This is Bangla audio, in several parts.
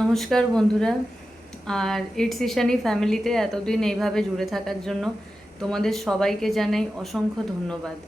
নমস্কার বন্ধুরা। আর ইটস ইশানি ফ্যামিলিতে এতদিন এইভাবে জুড়ে থাকার জন্য তোমাদের সবাইকে জানাই অসংখ্য ধন্যবাদ।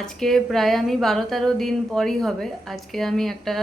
আজকে প্রায় আমি বারো তেরো দিন পরই হবে। আজকে আমি একটা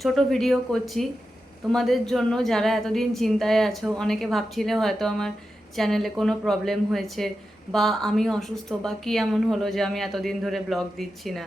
ছোট ভিডিও করছি। তোমাদের জন্য যারা এতদিন চিন্তায় আছো, অনেকে ভাবছিলে হয়তো আমার চ্যানেলে কোনো প্রবলেম হয়েছে বা আমি অসুস্থ বা কি এমন হলো যে আমি এতদিন ধরে ব্লগ দিচ্ছি না।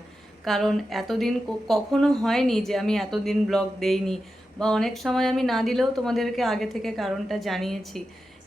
কারণ এতদিন কখনো হয়নি যে আমি এতদিন ব্লগ দেইনি। বা অনেক সময় আমি না দিলেও তোমাদেরকে আগে থেকে কারণটা জানিয়েছি।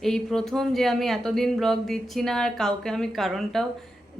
এই প্রথম যে আমি এতদিন ব্লগ দিচ্ছি না আর কাউকে আমি কারণটাও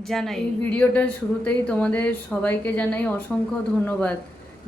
জানাই। এই ভিডিওটার শুরুতেই তোমাদের সবাইকে জানাই অসংখ্য ধন্যবাদ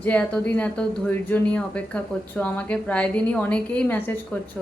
যে এতদিন এত ধৈর্য নিয়ে অপেক্ষা করছ। আমাকে প্রায় দিনই অনেকেই মেসেজ করছ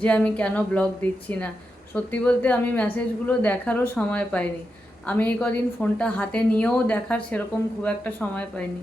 যে আমি কেন ব্লগ দিচ্ছি না। সত্যি বলতে আমি মেসেজগুলো দেখারও সময় পাইনি। আমি এই কদিন ফোনটা হাতে নিয়েও দেখার সেরকম খুব একটা সময় পাইনি।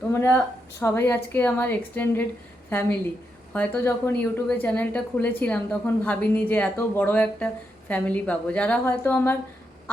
তোমরা সবাই আজকে আমার এক্সটেন্ডেড ফ্যামিলি হয়তো যখন ইউটিউবে চ্যানেলটা খুলেছিলাম, তখন ভাবিনি যে এত বড় একটা ফ্যামিলি পাবো। যারা হয়তো আমার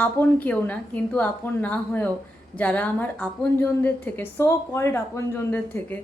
আপন কেউ না, কিন্তু আপন না হয়েও যারা আমার আপনজনদের থেকে সো কল্ড আপনজনদের থেকে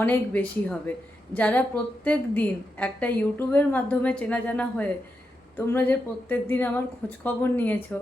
অনেক বেশি হবে। যারা প্রত্যেক দিন একটা ইউটিউবের মাধ্যমে চেনা জানা হয়ে, তোমরা যে প্রত্যেক দিন আমার খোঁজ খবর নিয়েছো,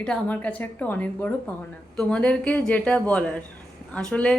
এটা আমার কাছে একটা অনেক বড় পাওনা। তোমাদেরকে যেটা বলার, আসলে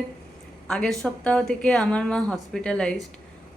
আগের সপ্তাহ থেকে আমার মা হসপিটালাইজড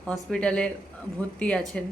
হসপিটালে ভর্তি আছেন।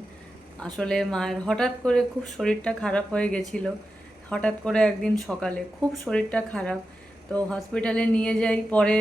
আসলে মায়ের হঠাৎ করে খুব শরীরটা খারাপ হয়ে গেছিল। হঠাৎ করে একদিন সকালে খুব শরীরটা খারাপ। তো হসপিটালে নিয়ে যাই, পরে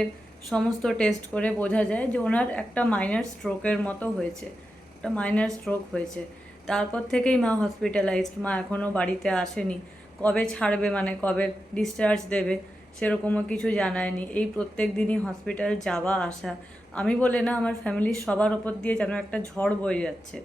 সমস্ত টেস্ট করে বোঝা যায় যে ওনার একটা মাইনার স্ট্রোকের মতো হয়েছে। একটা মাইনার স্ট্রোক হয়েছে। তারপর থেকেই মা হসপিটালাইজড মা এখনও বাড়িতে আসেনি। কবে ছাড়বে মানে কবে ডিসচার্জ দেবে? সেরকমও কিছু জানায়নি। এই প্রত্যেক দিনই হসপিটাল যাওয়া, আসা। আমি বলে না, আমার ফ্যামিলির সবার ওপর দিয়ে যেন একটা ঝড় বয়ে যাচ্ছে।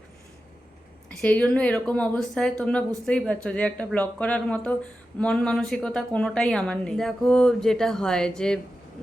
সেই জন্য এরকম অবস্থায় তোমরা বুঝতেই পারছ যে একটা ব্লগ করার মতো মন মানসিকতা কোনোটাই আমার নেই। দেখো, যেটা হয় যে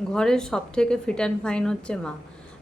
ঘরের সব থেকে ফিট অ্যান্ড ফাইন হচ্ছে মা।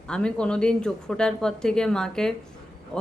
আমি কোনো দিন চোখ ফোটার পর থেকে মাকে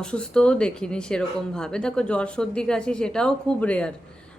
অসুস্থও দেখিনি সেরকমভাবে। দেখো, জ্বর সর্দি কাশি সেটাও খুব রেয়ার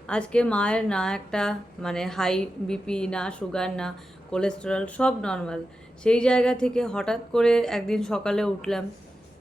আজকে মায়ের না একটা মানে হাই বিপি না সুগার না কোলেস্টেরল সব নর্মাল সেই জায়গা থেকে হঠাৎ করে একদিন সকালে উঠলাম।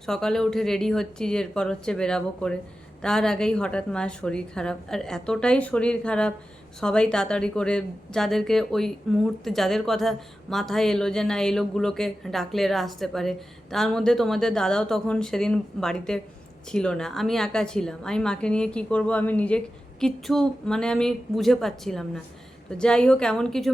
সকালে উঠে রেডি হচ্ছি যে এরপর হচ্ছে বেরাবো করে। তার আগেই হঠাৎ মায়ের শরীর খারাপ। আর এতটাই শরীর খারাপ, সবাই তাড়াতাড়ি করে যাদেরকে ওই মুহূর্তে যাদের কথা মাথায় এলো যে না, এই লোকগুলোকে ডাকলে এরা আসতে পারে। তার মধ্যে তোমাদের দাদাও তখন সেদিন বাড়িতে ছিল না। আমি একা ছিলাম। আমি মাকে নিয়ে কি করব? আমি নিজে কিচ্ছু মানে আমি বুঝে পাচ্ছিলাম না। তো যাই হোক, এমন কিছু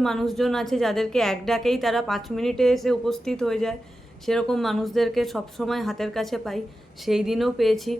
মানুষজন আছে যাদেরকে এক ডাকেই তারা পাঁচ মিনিটে এসে উপস্থিত হয়ে যায়। সেরকম মানুষদেরকে সবসময় হাতের কাছে পাই। সেই দিনও পেয়েছি।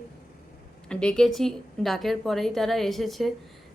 ডেকেছি, ডাকের পরেই তারা এসেছে।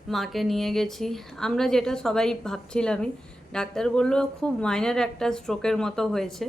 মাকে নিয়ে গেছি। আমরা যেটা সবাই ভাবছিলামই, ডাক্তার বলল, খুব মাইনার একটা স্ট্রোকের মতো হয়েছে।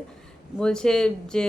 বলছে যে,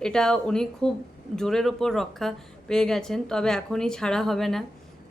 এটা উনি খুব জোরের ওপর রক্ষা পেয়ে গেছেন, তবে এখনই ছাড়া হবে না।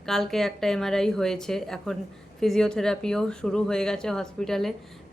কালকে একটা এমআরআই হয়েছে। এখন ফিজিওথেরাপিও শুরু হয়ে গেছে হসপিটালে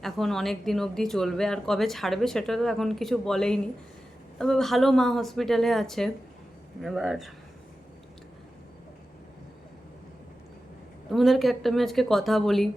এখন অনেক দিন অবধি চলবে। আর কবে ছাড়বে সেটা তো এখন কিছু বলেইনি। তবে ভালো মা হসপিটালে আছে। এবার তোমাদেরকে একটা আমি আজকে কথা বলি।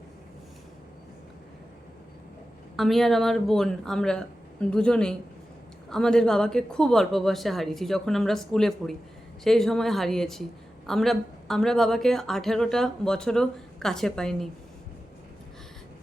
আমি আর আমার বোন, আমরা দুজনেই আমাদের বাবাকে খুব অল্প বয়সে হারিয়েছি। যখন আমরা স্কুলে পড়ি, সেই সময় হারিয়েছি। আমরা আমরা বাবাকে আঠেরোটা বছরও কাছে পাইনি।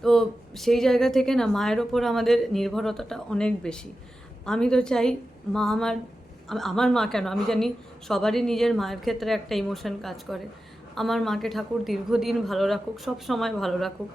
তো সেই জায়গা থেকে না, মায়ের ওপর আমাদের নির্ভরতাটা অনেক বেশি। আমি তো চাই মা আমার আমার মা কেন? আমি জানি সবারই নিজের মায়ের ক্ষেত্রে একটা ইমোশন কাজ করে। আমার মাকে ঠাকুর দীর্ঘদিন ভালো রাখুক, সব সময় ভালো রাখুক।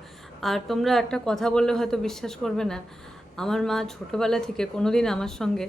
আর তোমরা একটা কথা বললে হয়তো বিশ্বাস করবে না, আমার মা ছোটোবেলা থেকে কোনোদিন আমার সঙ্গে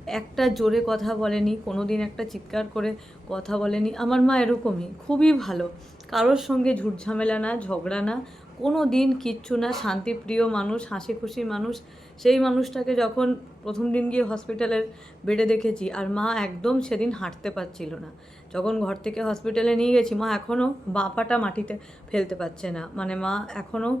একটা জোরে কথা বলেনি কোনো দিন একটা চিৎকার করে কথা বলেনি। আমার মা এরকমই, খুবই ভালো। কারোর সঙ্গে ঝুট ঝামেলা না, ঝগড়া না কোনো দিন কিচ্ছু না। শান্তিপ্রিয় মানুষ হাসি খুশি মানুষ। সেই মানুষটাকে যখন প্রথম দিন গিয়ে হসপিটালের বেডে দেখেছি, আর মা একদম সেদিন হাঁটতে পারছিল না। যখন ঘর থেকে হসপিটালে নিয়ে গেছি, মা এখনও বাপাটা মাটিতে ফেলতে পারছে না। মানে মা এখনও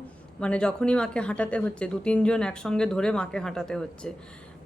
মানে যখনই মাকে হাঁটাতে হচ্ছে দু তিনজন একসঙ্গে ধরে মাকে হাঁটাতে হচ্ছে।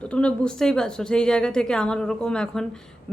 তো তোমরা বুঝতেই পারছ, সেই জায়গা থেকে আমার ওরকম এখন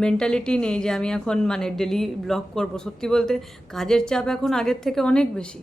মেন্টালিটি নেই যে আমি এখন মানে ডেলি ব্লগ করব। সত্যি বলতে কাজের চাপ এখন আগের থেকে অনেক বেশি।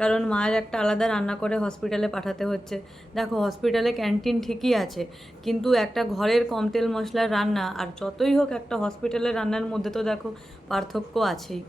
কারণ মায়ের একটা আলাদা রান্না করে হসপিটালে পাঠাতে হচ্ছে। দেখো হসপিটালে ক্যান্টিন ঠিকই আছে, কিন্তু একটা ঘরের কম তেল মশলার রান্না আর যতই হোক একটা হসপিটালের রান্নার মধ্যে তো দেখো পার্থক্য আছেই।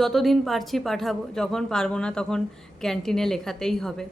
যতদিন পারছি পাঠাবো, যখন পারব না তখন ক্যান্টিনে লেখাতেই হবে।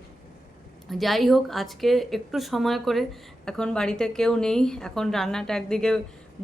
যাই হোক আজকে একটু সময় করে এখন বাড়িতে কেউ নেই। এখন রান্নাটা একদিকে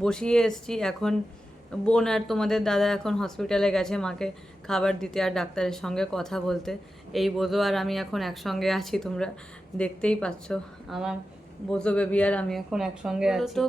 বসিয়ে এসছি। এখন বোন আর তোমাদের দাদা এখন হসপিটালে গেছে মাকে খাবার দিতে আর ডাক্তারের সঙ্গে কথা বলতে। এই বোধো আর আমি এখন একসঙ্গে আছি তোমরা দেখতেই পাচ্ছ। আমার বোধো বেবি আর আমি এখন একসঙ্গে আছি। তো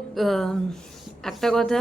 একটা কথা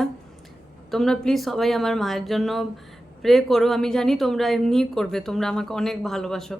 তোমরা প্লিজ সবাই আমার মায়ের জন্য প্রে করো। আমি জানি তোমরা এমনিই করবে তোমরা আমাকে অনেক ভালোবাসো।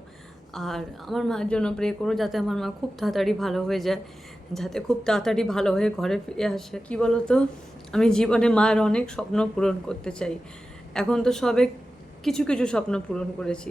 আর আমার মায়ের জন্য প্রে করো যাতে আমার মা খুব তাড়াতাড়ি ভালো হয়ে যায়, যাতে খুব তাড়াতাড়ি ভালো হয়ে ঘরে ফিরে আসে। কি বলো তো আমি জীবনে মায়ের অনেক স্বপ্ন পূরণ করতে চাই। এখন তো সবে কিছু কিছু স্বপ্ন পূরণ করেছি।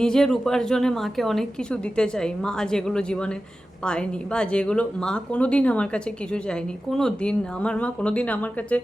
নিজের উপার্জনে মাকে অনেক কিছু দিতে চাই। মা যেগুলো জীবনে পায়নি বা যেগুলো মা কোনো দিন আমার কাছে কিছু চায়নি কোনো দিন না। আমার মা কোনো দিন আমার কাছে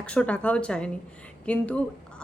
একশো টাকাও চায়নি। কিন্তু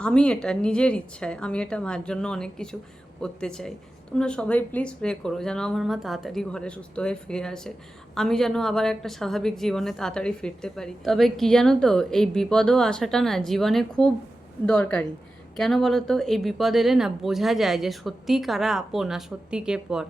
আমি এটা নিজের ইচ্ছায়, আমি এটা মার জন্য অনেক কিছু করতে চাই। তোমরা সবাই প্লিজ প্রে করো যেন আমার মা তাড়াতাড়ি ঘরে সুস্থ হয়ে ফিরে আসে। আমি যেন আবার একটা স্বাভাবিক জীবনে তাড়াতাড়ি ফিরতে পারি। তবে কি জানো তো, এই বিপদও আসাটা না জীবনে খুব দরকারি। কেন বলো তো, এই বিপদ এলে না বোঝা যায় যে সত্যি কারা আপন আর সত্যি কে পর।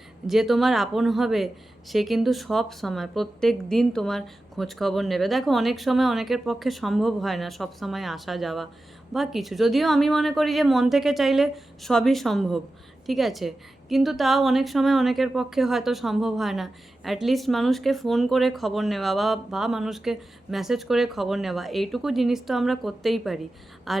যে তোমার আপন হবে, সে কিন্তু সব সময়, প্রত্যেক দিন তোমার খোঁজ খবর নেবে। দেখো, অনেক সময় অনেকের পক্ষে সম্ভব হয় না সব সময় আসা যাওয়া বা কিছু। যদিও আমি মনে করি যে মন থেকে চাইলে সবই সম্ভব। ঠিক আছে? কিন্তু তাও অনেক সময় অনেকের পক্ষে হয়তো সম্ভব হয় না। অ্যাটলিস্ট মানুষকে ফোন করে খবর নেওয়া বা বা মানুষকে মেসেজ করে খবর নেওয়া, এইটুকু জিনিস তো আমরা করতেই পারি। আর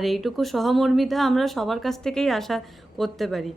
এইটুকু সহমর্মিতা আমরা সবার কাছ থেকেই আশা করতে পারি।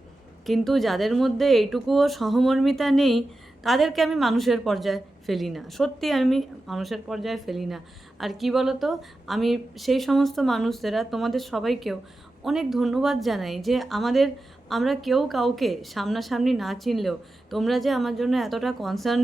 কিন্তু যাদের মধ্যে এইটুকুও সহমর্মিতা নেই, তাদেরকে আমি মানুষের পর্যায়ে ফেলি না। সত্যি আমি মানুষের পর্যায়ে ফেলি না। আর কি বলতো? আমি সেই সমস্ত মানুষদেরা তোমাদের সবাইকেও অনেক ধন্যবাদ জানাই যে আমাদের আমরা কেউ কাউকে সামনাসামনি না চিনলেও তোমরা যে আমার জন্য এতটা কনসার্ন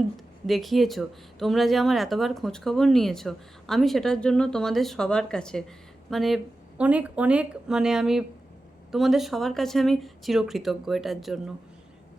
দেখিয়েছো, তোমরা যে আমার এতবার খোঁজখবর নিয়েছো, আমি সেটার জন্য তোমাদের সবার কাছে মানে অনেক অনেক মানে আমি তোমাদের সবার কাছে আমি চিরকৃতজ্ঞ এটার জন্য।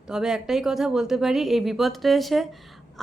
তবে একটাই কথা বলতে পারি, এই বিপদটা এসে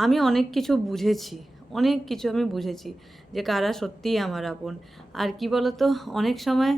আমি অনেক কিছু বুঝেছি, অনেক কিছু আমি বুঝেছি যে কারা সত্যিই আমার আপন। আর কি বলতো, অনেক সময়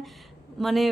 মানে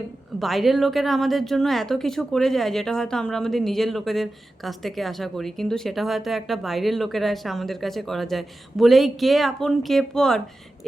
বাইরের লোকেরা আমাদের জন্য এত কিছু করে যায় যেটা হয়তো আমরা আমাদের নিজের লোকেদের কাছ থেকে আশা করি। কিন্তু সেটা হয়তো একটা বাইরের লোকেরা এসে আমাদের কাছে করা যায়। বলেই কে আপন কে পর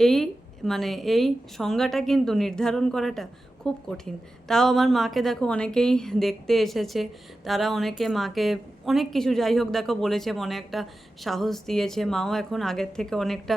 এই মানে এই সংজ্ঞাটা কিন্তু নির্ধারণ করাটা খুব কঠিন। তাও আমার মাকে দেখো অনেকেই দেখতে এসেছে। তারা অনেকে মাকে অনেক কিছু যাই হোক দেখো বলেছে, মনে একটা সাহস দিয়েছে। মাও এখন আগের থেকে অনেকটা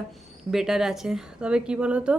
বেটার আছে। তবে কি বলো তো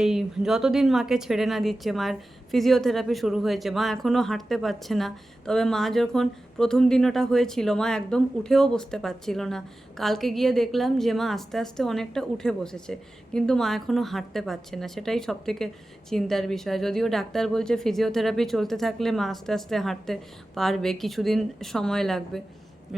এই যতদিন মাকে ছেড়ে না দিচ্ছে, মার ফিজিওথেরাপি শুরু হয়েছে, মা এখনও হাঁটতে পারছে না। তবে মা যখন প্রথম দিন ওটা হয়েছিল, মা একদম উঠেও বসতে পারছিল না। কালকে গিয়ে দেখলাম যে মা আস্তে আস্তে অনেকটা উঠে বসেছে, কিন্তু মা এখনও হাঁটতে পারছে না। সেটাই সবথেকে চিন্তার বিষয়। যদিও ডাক্তার বলছে ফিজিওথেরাপি চলতে থাকলে মা আস্তে আস্তে হাঁটতে পারবে, কিছুদিন সময় লাগবে।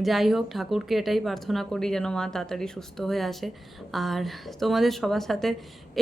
যাই হোক, ঠাকুরকে এটাই প্রার্থনা করি যেন মা তাড়াতাড়ি সুস্থ হয়ে আসে। আর তোমাদের সবার সাথে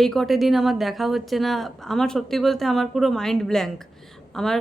এই কটে দিন আমার দেখা হচ্ছে না। আমার সত্যি বলতে আমার পুরো মাইন্ড ব্ল্যাঙ্ক আমার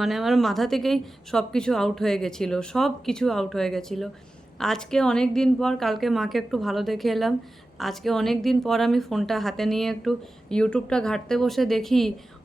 মানে আমার মাথা থেকেই সব কিছু আউট হয়ে গেছিল সব কিছু আউট হয়ে গেছিল। আজকে অনেক দিন পর কালকে মাকে একটু ভালো দেখে এলাম। আজকে অনেক দিন পর আমি ফোনটা হাতে নিয়ে একটু ইউটিউবটা ঘাঁটতে বসে দেখি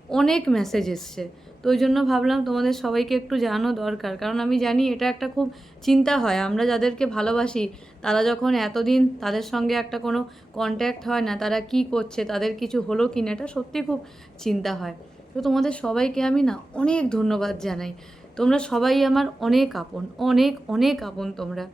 অনেক মেসেজ এসছে। তো ওই জন্য ভাবলাম তোমাদের সবাইকে একটু জানানো দরকার। কারণ আমি জানি এটা একটা খুব চিন্তা হয়, আমরা যাদেরকে ভালোবাসি তারা যখন এতদিন তাদের সঙ্গে একটা কোনো কন্ট্যাক্ট হয় না, তারা কি করছে, তাদের কিছু হলো কি না এটা সত্যি খুব চিন্তা হয়। তো তোমাদের সবাইকে আমি না অনেক ধন্যবাদ জানাই। তোমরা সবাই আমার অনেক আপন, অনেক অনেক আপন তোমরা।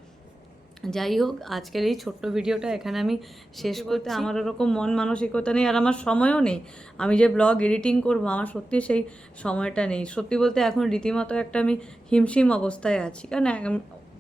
যাই হোক আজকের এই ছোট্ট ভিডিওটা এখানে আমি শেষ করতে আমার ওরকম মন মানসিকতা নেই আর আমার সময়ও নেই। আমি যে ব্লগ এডিটিং করব আমার সত্যি সেই সময়টা নেই। সত্যি বলতে এখন রীতিমতো একটা আমি হিমশিম অবস্থায় আছি। কারণ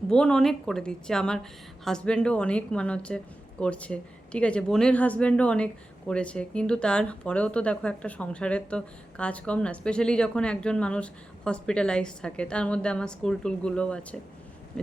বোন অনেক করে দিচ্ছে আমার হাজব্যান্ডও অনেক মানে হচ্ছে করছে। ঠিক আছে বোনের হাজব্যান্ডও অনেক করেছে। কিন্তু তারপরেও তো দেখো একটা সংসারের তো কাজ কম না। স্পেশালি যখন একজন মানুষ হসপিটালাইজ থাকে তার মধ্যে আমার স্কুল টুলগুলোও আছে।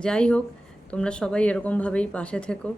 যাই হোক তোমরা সবাই এরকমভাবেই পাশে থেকো।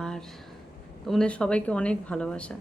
আর তোমাদের সবাইকে অনেক ভালোবাসা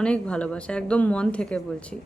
অনেক ভালোবাসা, একদম মন থেকে বলছি।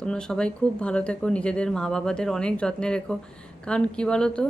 তোমরা সবাই খুব ভালো থেকো, নিজেদের মা বাবাদের অনেক যত্নে রেখো। কারণ কি বলো তো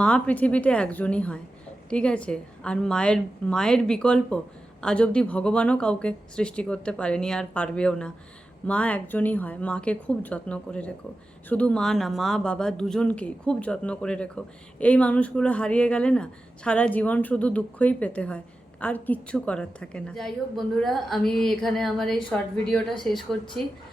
মা পৃথিবীতে একজনই হয়, ঠিক আছে? আর মায়ের মায়ের বিকল্প আজ অবধি ভগবানও কাউকে সৃষ্টি করতে পারেনি আর পারবেও না। মা একজনই হয়। মাকে খুব যত্ন করে রেখো। শুধু মা না, মা, বাবা দুজনকেই খুব যত্ন করে রেখো। এই মানুষগুলো হারিয়ে গেলে না, সারা জীবন শুধু দুঃখই পেতে হয়। আর কিচ্ছু করার থাকে না। যাই হোক বন্ধুরা, আমি এখানে আমার এই শর্ট ভিডিওটা শেষ করছি।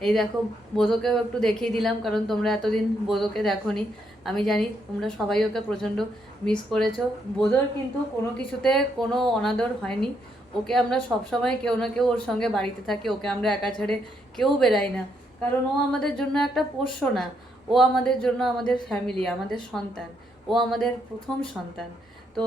এই দেখো, বোধকেও একটু দেখিয়ে দিলাম, কারণ তোমরা এতদিন বোধকে দেখোনি। আমি জানি তোমরা সবাই ওকে প্রচণ্ড মিস করেছ। বোধর কিন্তু কোনো কিছুতে কোনো অনাদর হয়নি। ওকে আমরা সবসময় কেউ না কেউ ওর সঙ্গে বাড়িতে থাকি, ওকে আমরা একা ছেড়ে কেউ বেরাই না। কারণ ও আমাদের জন্য একটা পোষ্য না। ও আমাদের জন্য আমাদের ফ্যামিলি আমাদের সন্তান। ও আমাদের প্রথম সন্তান। তো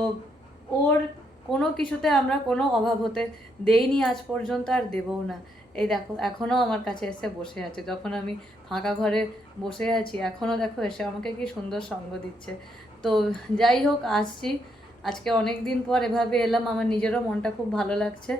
ওর কোনো কিছুতে আমরা কোনো অভাব হতে দেইনি, আজ পর্যন্ত আর দেবও না। এই দেখো এখনও আমার কাছে এসে বসে আছে। যখন আমি ফাঁকা ঘরে বসে আছি এখনও দেখো এসে আমাকে কি সুন্দর সঙ্গ দিচ্ছে। তো যাই হোক, আসছি। আজকে অনেক দিন পর এভাবে এলাম, আমার নিজেরও মনটা খুব ভালো লাগছে।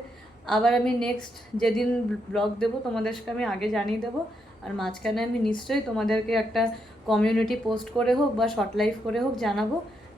আবার আমি নেক্সট যেদিন ব্লগ দেবো, তোমাদেরকে আমি আগে জানিয়ে দেবো। আর মাঝখানে আমি নিশ্চয়ই তোমাদেরকে একটা কমিউনিটি পোস্ট করে হোক বা শর্ট লাইফ করে হোক জানাব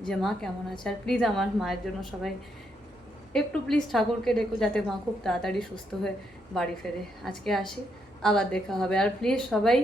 যে, মা, কেমন আছে? আর প্লিজ আমার মায়ের জন্য সবাই, একটু প্লিজ ঠাকুরকে দেখো যাতে মা খুব তাড়াতাড়ি সুস্থ হয়ে বাড়ি ফেরে। আজকে আসি, আবার দেখা হবে। আর প্লিজ সবাই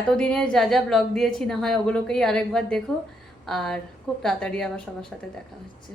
এতদিনে যা যা ব্লগ দিয়েছি, না হয় ওগুলোকেই আরেকবার দেখো। আর খুব তাড়াতাড়ি আবার সবার সাথে দেখা হচ্ছে।